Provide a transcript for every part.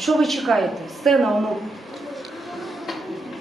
що ви чекаєте? Сцена, ну.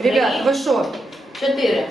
Ребят, ви що? Чотири.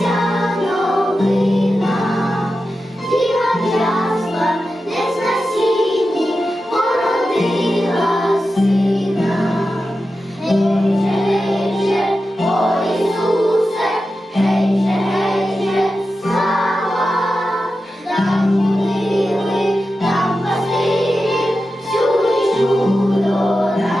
Ніч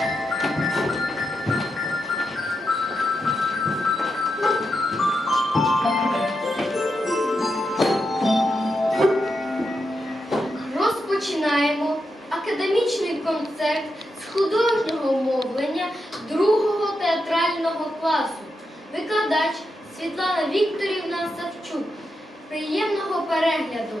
перегляду.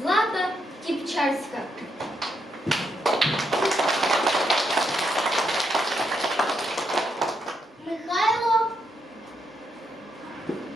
Злата Кіпчарська. Михайло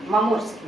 Маморський.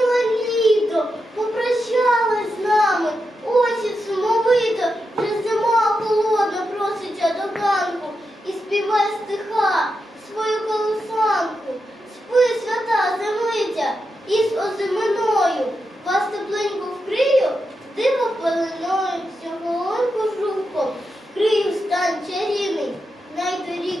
Вас вкрию, диво пеленою, сьогоднку жуком, крию стан чарівний, найде рік,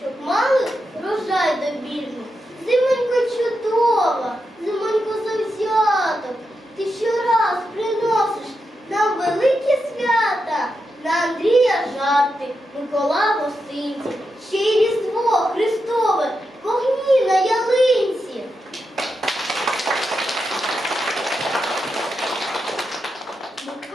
щоб мали врожай добірний. Зимонько чудова, зимонько завзяток, ти щораз приносиш нам великі свята, на Андрія жарти, Микола гостинці, ще й Різдво Христове, вогні на ялинці.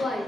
Михайло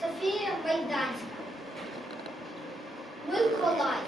Софія Майданська. Миколай.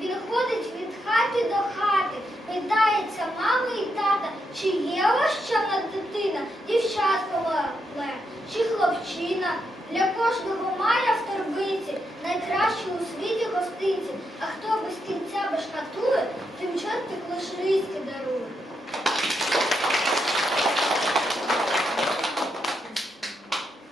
Він ходить від хати до хати, питається мами і тата, чи є чарна дитина, дівчатка мале, чи хлопчина. Для кожного має в торбиці найкращу у світі гостинці, а хто без кінця башкатує, тим чортик лиш листя дарує.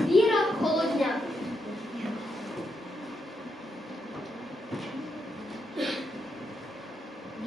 Віра Холодняк.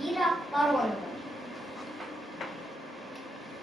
Віра Воронова.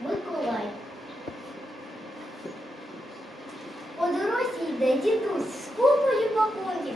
Миколай. По дорозі йде дідусь з купою пакунків.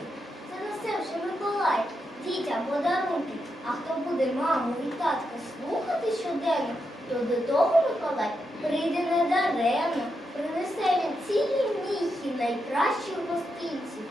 Занесевши Миколай дітям подарунки. А хто буде маму і татка слухати щоденно, то до того Миколай прийде недаремно. Принесе він цілі міхи найкращі гостинці.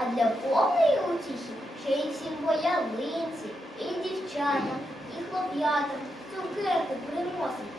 А для повної утіхи ще й всім по ялинці, і дівчатам, і хлоп'ятам цукерки приносить.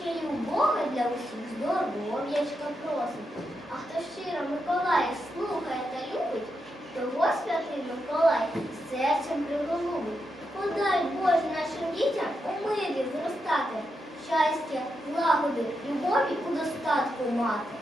Ще й у Бога для усіх здоров'ячка просить. А хто щиро Миколая слухає та любить, того святий Миколай серцем приголубить. Подай Боже нашим дітям у мирі зростати, щастя, злагоди, любові у достатку мати.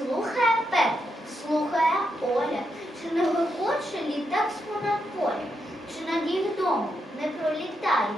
Слухає Пеп, слухає Оля, чи не гуркоче літак з понад поля, чи над їх домом не пролітає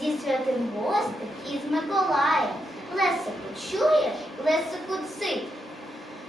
зі святим гостем із Миколаєм. Лесику чуєш, Лесику цить,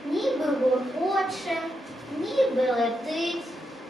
ніби гуркоче, ніби летить.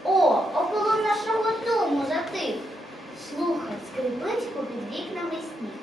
О, около нашого дому затих. Слухай, скрипить попід вікнами сніг.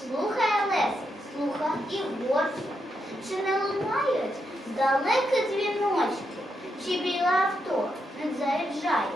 Слухає Лесик, слухає і горська. Чи не лунають здалеки дзвіночки, чи біле авто не заїжджає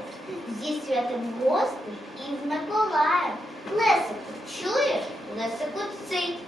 зі святим гостем і з Миколаєм. Лесику, чуєш? Лесику цить.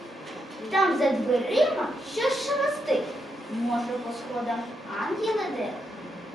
Там за дверима щось шелестить. Може, по сходам ангел іде,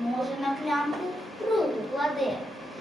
може, на клямку руку кладе.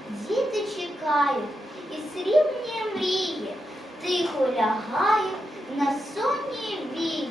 Діти чекають і срібні мрії, тихо лягають на сонні вії.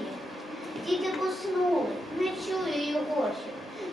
Діти поснули, не чую його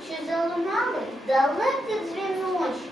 що залунали далекі дзвіночки.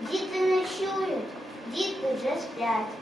Діти не чують, діти вже сплять,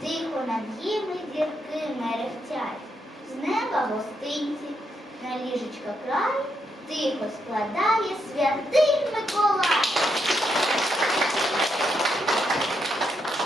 тихо над їми дірки мерехтять. З неба гостинці, на ліжечка край, тихо складає святий Миколай.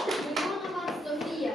Лимонова Софія.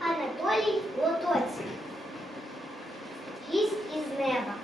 Анатолій Лотоцький. Гість із неба.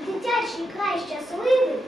У дитячий край щасливий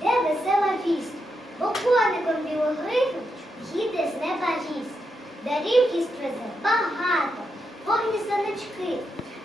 йде весела вість, бо коником білогрифом їде з неба гість. Дарів гість везе багато, повні.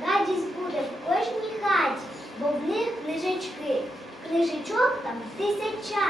Радість буде в кожній хаті, бо в них книжечки. Книжечок там тисяча.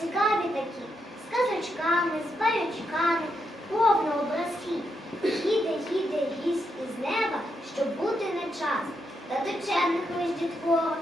Цікаві такі, з казочками, з баячками, повно образків. Їде, їде гість із неба, щоб бути не час. Та до чемних лиш дітвора.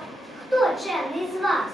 Хто чемний з вас?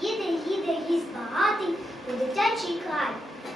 Їде, їде гість багатий у дитячий край.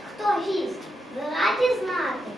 Хто гість? Ви раді знати?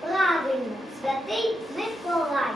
Правильно, святий Миколай.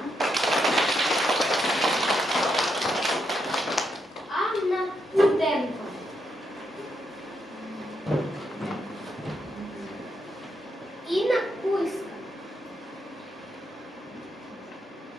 Анна Куденко. Інна Кульська.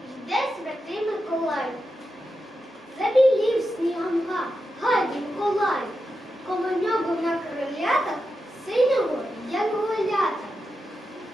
Йде святий Миколай. Забілів снігом га, гаді Миколай. Коло нього на крилятах синього янголята.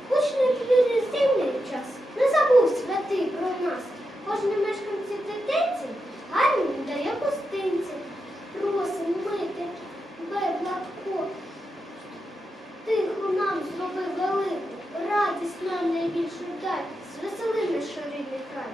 Хоч не твірі зимний час, не забув святий про нас. Кожний мешканці дитинці гарні дає гостинці. Просим мити бедладко. Тихо нам зроби велику, радість нам найбільшу дай, звесели наш рідний край.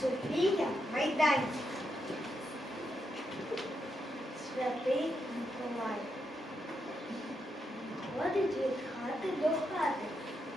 Софія Майданчик. Святий Миколай. Ходить від хати до хати,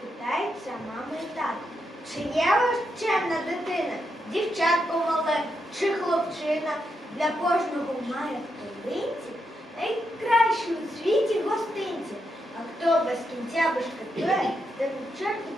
питається мама і тато. Чи є ваш чемна дитина, дівчатко мале чи хлопчина? Для кожного має в полинці найкращі у світі гостинці. А хто без кінця бешкетує, тим чертом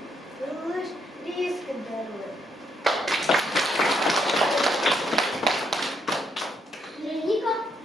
лиш дарує.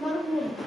Вероніка.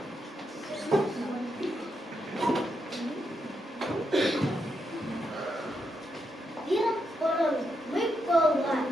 Віра Воронка, Миколай.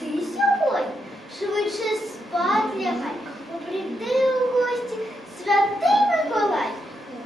Ти сьогодні швидше спать лягай, бо прийди у гості святий Миколай.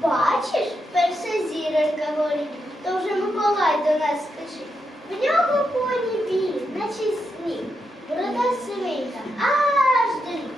Бачиш, перша зіронька горить, то вже Миколай до нас спішить. В нього коні білі, наче сніг, борода сивенька, аж до ніг.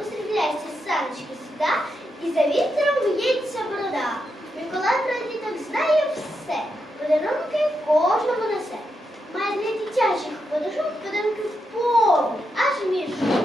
Устріляйся саночки сюди, і за вітром в'ється борода. Миколай про діток знає все, подарунки кожному несе. Має для дитячих подушок подарунки повні, аж мішок.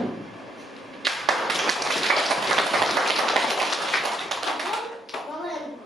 Маленько.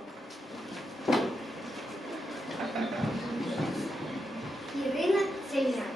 Ірина Цельняк.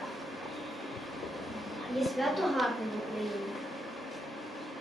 Є свято гарне в Україні.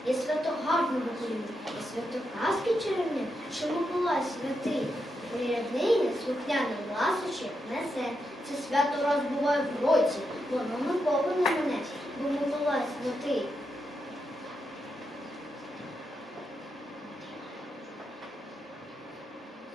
Є свято в Україні. Є свято казки чарівні, що Миколай святий. Ряднині слухняне ласощі несе. Це свято раз буває в році, воно нікого не мене, бо Миколай святий.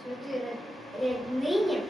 святій ряднині.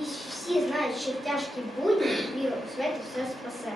І всі знають, що тяжкі будні віра у святі все спасе.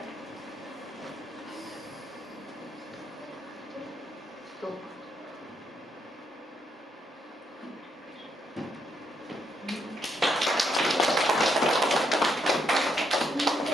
Стоп.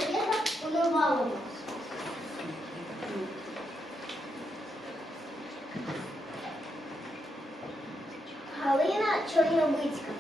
Віра понувала нас. Галина Чорнобицька.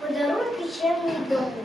Подарунки чемній долі.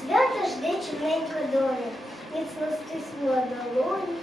Свята жде чорненька доля, міцно стиснула долоні,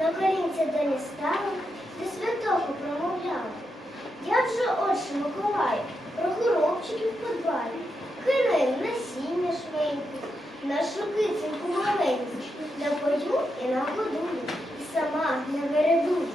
на колінця далі стала, до святого промовляла. Як же отче Миколаю, про горобчиків подбаю, кине насіння швейку, нашу киценьку маленьку, напою і нагодую, і сама не вередую.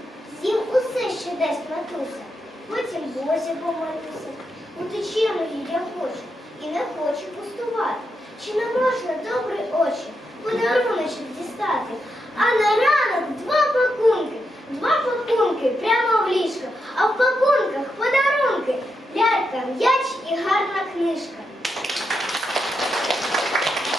З'їм усе, що дасть матуся, потім босі помолюся. Бути чемною я хочу і не хочу пустувати. Чи не можна добрий очі подаруночок дістати? А на ранок два пакунки, два пакунки прямо в ліжко, а в пакунках подарунки, лялька, м'яч і гарна книжка.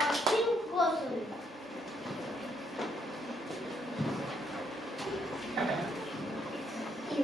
Максим Косовий.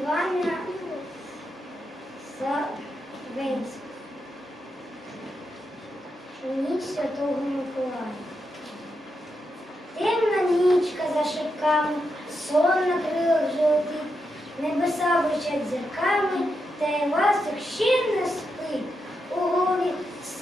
Івана Савенська. Ніч Святого Миколая. Темна нічка за шибками, сон на крилах жовтить, небеса вичать зірками, та й ласик ще не спить. У голові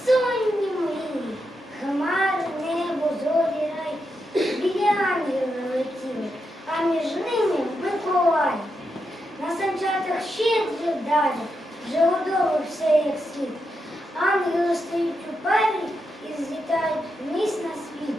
сонні мрії, хмари, небо, зорі, рай, біля ангели летіли, а між санчатах щедрі далі, вже готово все як слід. Ангели стоять у парі і злітають вниз на світ.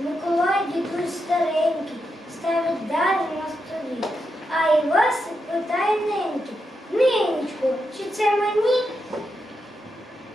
Миколай дідусь старенький, ставить дари на столі. А Івасик питає неньки, ненечко, чи це мені?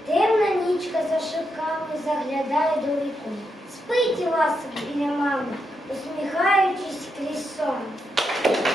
Темна нічка за шибками заглядає до віку. Спить Івасик біля мами, усміхаючись крізь сон.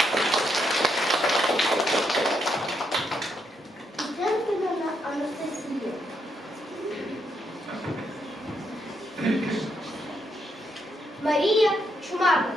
Марія Чумака.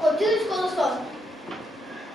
Котилось колесо.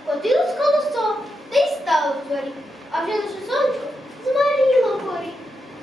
Котилось колесо, та й стало в дворі. А вже наше сонечко змаріло вгорі.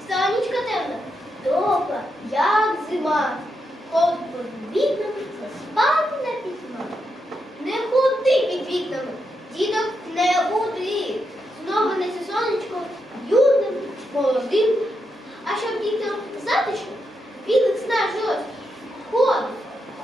Стала нічка темна, топла, як зима. Кот під вікнами заспав на пітьма. Не ходи під вікнами, дідок не буди. Знову несе сонечко юним, молодим. А щоб дітям затишно, білих снажилось. Ходить,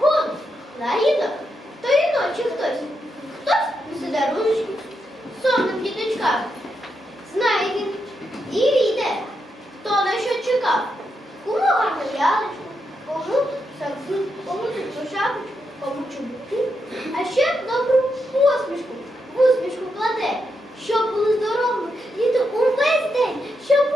ходить, наїдок, то і ночі хтось. Хтось несе даруночки, сонним діточкам.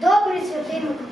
Добрий святий Миколай.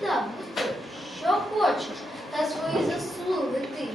Запитав Господь, що хочеш, та свої заслуги ти.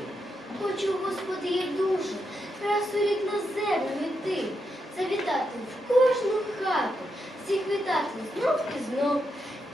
Хочу, Господи, я дуже, раз у рік на землю йти, завітати в кожну хату, всіх вітати знов і знов,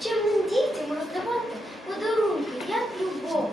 чимним дітям роздавати подарунки, як любов.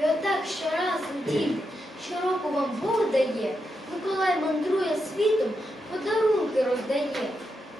І отак щоразу дім, щороку вам Бог дає, Миколай мандрує світом, подарунки роздає.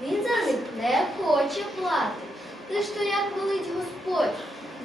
Він за них не хоче плати, лиш то як велить Господь,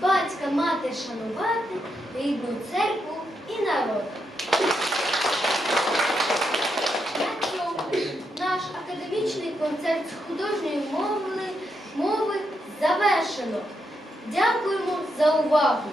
батька мати шанувати, рідну церкву і народ. На цьому наш академічний концерт з художньої мови, мови завершено. Дякуємо за увагу.